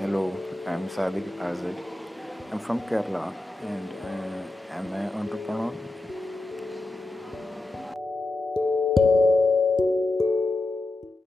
Hello, I'm Sadiq Azad. I'm from Kerala and uh, I'm an entrepreneur